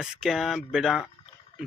আজকে বেড়া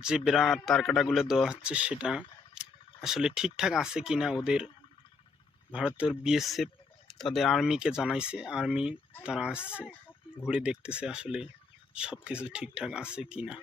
যে বেড়া তার কাটাগুলো দেওয়া হচ্ছে সেটা আসলে ঠিকঠাক আছে কিনা ওদের ভারতের বিএসএফ তাদের আর্মিকে জানাইছে, আর্মি তারা আসছে, ঘুরে দেখতেছে আসলে। সব কিছু ঠিকঠাক আছে কি না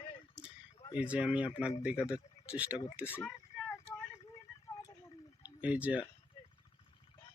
এই যে আমি আপনাকে দেখাতে চেষ্টা করতেছি। এই যে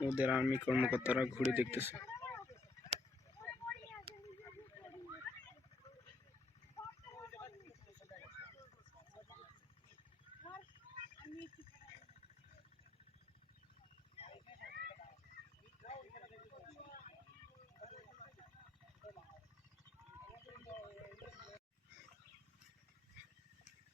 ওদের আর্মি কর্মকর্তারা ঘুরে দেখতেছে।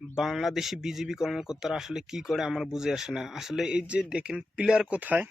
বাংলাদেশি বিজিবি কর্মকর্তারা আসলে কি করে আমার বুঝে আসে না। আসলে এই যে দেখেন, পিলার কোথায়?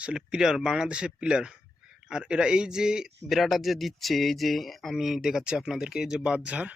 আসলে পিলার, বাংলাদেশের পিলার। আর এরা এই যে বেড়াটা যে দিচ্ছে, এই যে আমি দেখাচ্ছি আপনাদেরকে, এই যে বাদঝাড়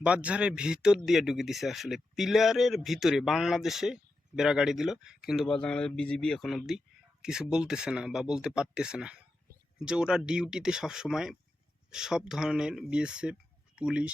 বাদঝাড়ের ভিতর দিয়ে ঢুকে দিছে আসলে। পিলারের ভিতরে বাংলাদেশে বেড়া গাড়ি দিল, কিন্তু বাংলাদেশ বিজিবি এখন অবধি কিছু বলতেছে না বা বলতে পারতেছে না যে ওরা ডিউটিতে সব সময় সব ধরনের বিএসএফ, পুলিশ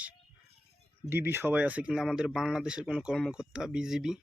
ডিবি সবাই আছে, কিন্তু আমাদের বাংলাদেশের কোনো কর্মকর্তা বিজিবি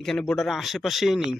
এখানে বর্ডারের আশেপাশেই নেই।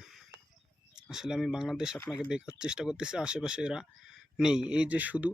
আসলে আমি বাংলাদেশ আপনাকে দেখার চেষ্টা করতেছি, আশেপাশে এরা নেই। এই যে শুধু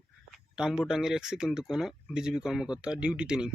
টাম্বু টাঙিয়ে রাখছে কিন্তু কোনো বিজিবি কর্মকর্তা ডিউটিতে নেই।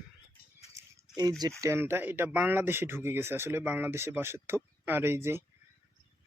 এই যে ট্রেনটা এটা বাংলাদেশে ঢুকে গেছে। আসলে বাংলাদেশে বাসের থোপ আর এই যে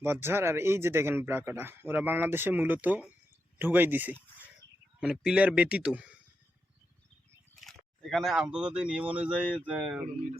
বাজার, আর এই যে দেখেন ব্রাকাটা, ওরা বাংলাদেশে মূলত ঢুকাই দিছে। মানে পিলার ব্যতীত। এখানে আন্তর্জাতিক নিয়ম অনুযায়ী যে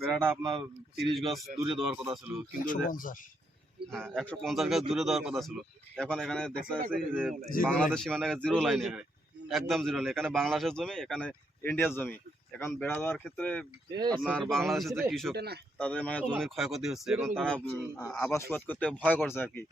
বেড়াটা আপনার তিরিশ গজ দূরে দেওয়ার কথা ছিল কিন্তু হ্যাঁ একশো পঞ্চাশ গজ দূরে দেওয়ার কথা ছিল। এখন এখানে দেখা যাচ্ছে যে বাংলাদেশ সীমানা জিরো লাইন এখানে একদম জিরো লাইন। এখানে বাংলাদেশের জমি এখানে ইন্ডিয়ার জমি। এখন বেড়া দেওয়ার ক্ষেত্রে আপনার বাংলাদেশের যে কৃষক তাদের মানে জমির ক্ষয়ক্ষতি হচ্ছে। এখন তারা আবাস করতে ভয় করছে আর কি।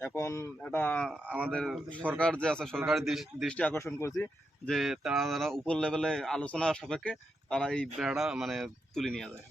এখন এটা আমাদের সরকার যে আছে সরকারের দৃষ্টি আকর্ষণ করছি যে তারা যারা উপর লেভেলে আলোচনা সাপেক্ষে তারা এই বেড়াটা মানে তুলে নিয়ে যায়।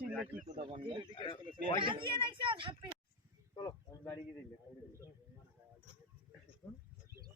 থানা পুলিশও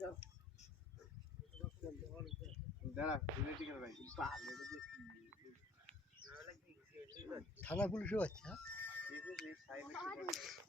আছে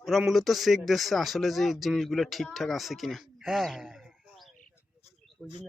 ওরা মূলত চেক দিচ্ছে আসলে যে জিনিসগুলো ঠিকঠাক আছে কিনা। হ্যাঁ হ্যাঁ ওই জন্য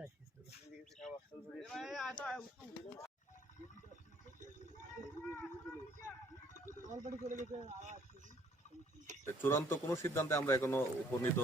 চূড়ান্ত কোনো সিদ্ধান্তে আমরা এখনও উপনীত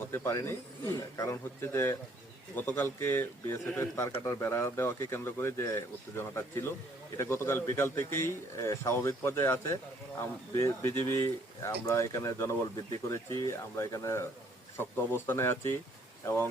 হতে পারিনি। কারণ হচ্ছে যে গতকালকে বিএসএফ এর তার কাটার বেড়া দেওয়াকে কেন্দ্র করে যে উত্তেজনাটা ছিল, এটা গতকাল বিকাল থেকেই স্বাভাবিক পর্যায়ে আছে। বিজিবি, আমরা এখানে জনবল বৃদ্ধি করেছি, আমরা এখানে শক্ত অবস্থানে আছি এবং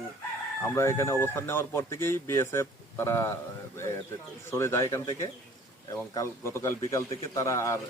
আমরা এখানে অবস্থান নেওয়ার পর থেকেই বিএসএফ তারা সরে যায় এখান থেকে এবং কাল, গতকাল বিকাল থেকে তারা আর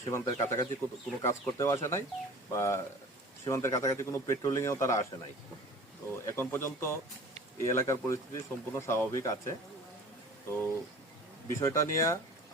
সীমান্তের কাছাকাছি কোনো কাজ করতেও আসে নাই বা সীমান্তের কাছাকাছি কোনো পেট্রোলিংয়েও তারা আসে নাই। তো এখন পর্যন্ত এই এলাকার পরিস্থিতি সম্পূর্ণ স্বাভাবিক আছে। তো বিষয়টা নিয়ে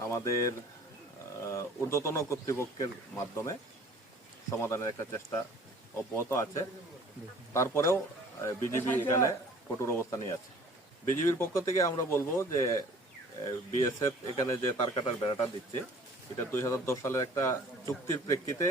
আমাদের ঊর্ধ্বতন কর্তৃপক্ষের মাধ্যমে সমাধানের একটা চেষ্টা অব্যাহত আছে। তারপরেও বিজেপি এখানে কঠোর অবস্থানে আছে। বিজেপির পক্ষ থেকে আমরা বলব যে বিএসএফ এখানে যে তার কাটার বেড়াটা দিচ্ছে এটা দুই হাজার দশ সালের একটা চুক্তির প্রেক্ষিতে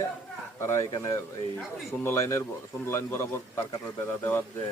তারা এখানে এই শূন্য লাইনের শূন্য লাইন বরাবর তার কাটার বেড়া দেওয়ার যে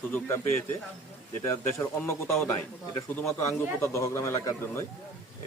সুযোগটা পেয়েছে, যেটা দেশের অন্য কোথাও নাই। এটা শুধুমাত্র আঙ্গুরপোতা দহগ্রাম এলাকার জন্যই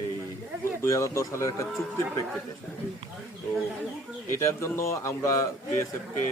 এই দুই হাজার দশ সালের একটা চুক্তির প্রেক্ষিতে। তো এটার জন্য আমরা বিএসএফ কে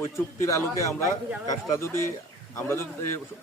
ওই চুক্তির আলোকে আমরা কাজটা যদি আমরা যদি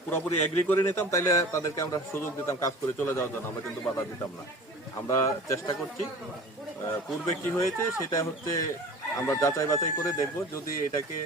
পুরোপুরি এগ্রি করে নিতাম তাহলে তাদেরকে আমরা সুযোগ দিতাম কাজ করে চলে যাওয়ার জন্য। আমরা কিন্তু বাধা দিতাম না। আমরা চেষ্টা করছি। পূর্বে কি হয়েছে সেটা হচ্ছে আমরা যাচাই বাছাই করে দেখব। যদি এটাকে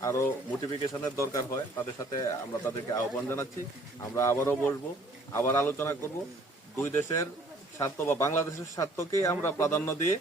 আরও মোটিফিকেশনের দরকার হয় তাদের সাথে আমরা তাদেরকে আহ্বান জানাচ্ছি। আমরা আবারও বসবো আবার আলোচনা করব। দুই দেশের স্বার্থ বা বাংলাদেশের স্বার্থকেই আমরা প্রাধান্য দিয়ে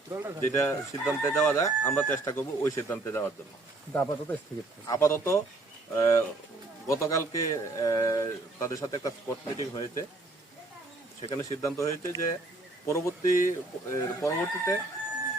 যেটা সিদ্ধান্তে যাওয়া যায় আমরা চেষ্টা করব ওই সিদ্ধান্তে যাওয়ার জন্য। আপাতত আহ, গতকালকে তাদের সাথে একটা স্পট মিটিং হয়েছে। সেখানে সিদ্ধান্ত হয়েছে যে পরবর্তী পরবর্তীতে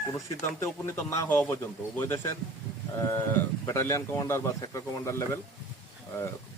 কোনো সিদ্ধান্তে উপনীত না হওয়া পর্যন্ত উভয় দেশের ব্যাটালিয়ান কমান্ডার বা সেক্টর কমান্ডার লেভেল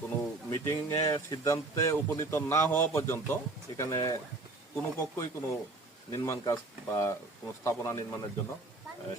কোনো মিটিংয়ে সিদ্ধান্তে উপনীত না হওয়া পর্যন্ত এখানে কোনো পক্ষই কোনো নির্মাণ কাজ বা কোনো স্থাপনা নির্মাণের জন্য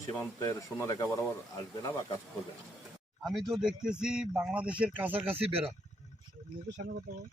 সীমান্তের শূন্যরেখা বরাবর আসবে না বা কাজ করবে না। আমি তো দেখতেছি বাংলাদেশের কাছাকাছি বেড়া ও-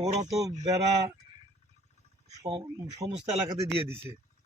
ওরা তো বেড়া সম- সমস্ত এলাকাতে দিয়ে দিছে।